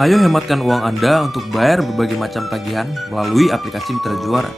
Ayo hematkan uang Anda untuk bayar berbagai macam tagihan melalui aplikasi Mitra Juara.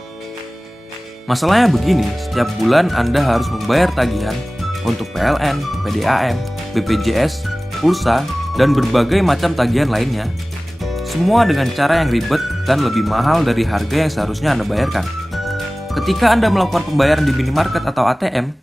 Masalahnya begini, setiap bulan Anda harus membayar tagihan untuk PLN, PDAM, BPJS, pulsa, dan berbagai macam tagihan lainnya. Semua dengan cara yang ribet dan lebih mahal dari harga yang seharusnya Anda bayarkan. Ketika Anda melakukan pembayaran di minimarket atau ATM,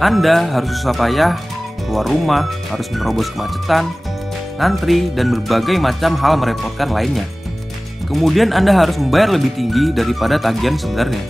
Anda harus susah payah keluar rumah, harus menerobos kemacetan, ngantri, dan berbagai macam hal merepotkan lainnya. Kemudian Anda harus membayar lebih tinggi daripada tagihan sebenarnya.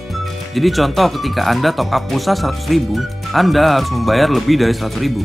Jadi contoh ketika Anda top up pulsa 100.000, Anda harus membayar lebih dari 100.000.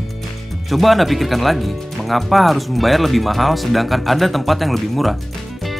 Coba Anda pikirkan lagi, mengapa harus membayar lebih mahal sedangkan ada tempat yang lebih murah?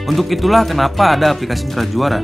Untuk itulah kenapa ada aplikasi Mitra Juara.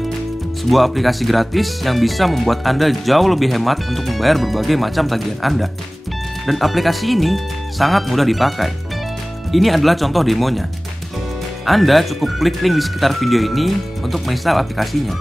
Sebuah aplikasi gratis yang bisa membuat Anda jauh lebih hemat untuk membayar berbagai macam tagihan Anda. Dan aplikasi ini sangat mudah dipakai. Ini adalah contoh demonya. Anda cukup klik link di sekitar video ini untuk menginstal aplikasinya.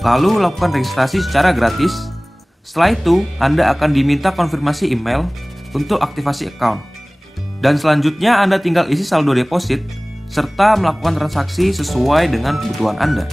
Lalu lakukan registrasi secara gratis. Setelah itu, Anda akan diminta konfirmasi email untuk aktivasi account. Dan selanjutnya Anda tinggal isi saldo deposit serta melakukan transaksi sesuai dengan kebutuhan Anda.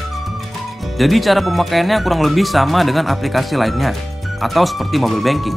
Jadi cara pemakaiannya kurang lebih sama dengan aplikasi lainnya atau seperti mobile banking.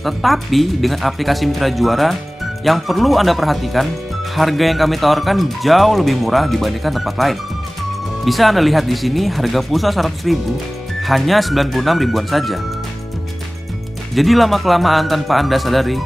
Tetapi dengan aplikasi Mitra Juara yang perlu Anda perhatikan, harga yang kami tawarkan jauh lebih murah dibandingkan tempat lain. Bisa Anda lihat di sini harga pulsa 100.000 hanya 96 ribuan saja. Jadi lama-kelamaan tanpa Anda sadari,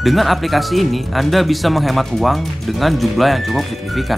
dengan aplikasi ini Anda bisa menghemat uang dengan jumlah yang cukup signifikan.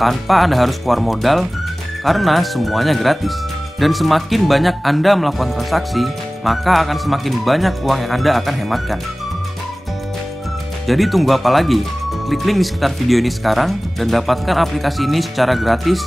Tanpa Anda harus keluar modal karena semuanya gratis. Dan semakin banyak Anda melakukan transaksi, maka akan semakin banyak uang yang Anda akan hematkan. Jadi tunggu apa lagi? Klik link di sekitar video ini sekarang dan dapatkan aplikasi ini secara gratis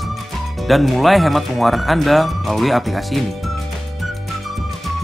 dan mulai hemat pengeluaran Anda melalui aplikasi ini.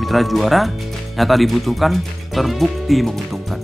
Mitra juara nyata dibutuhkan, terbukti menguntungkan.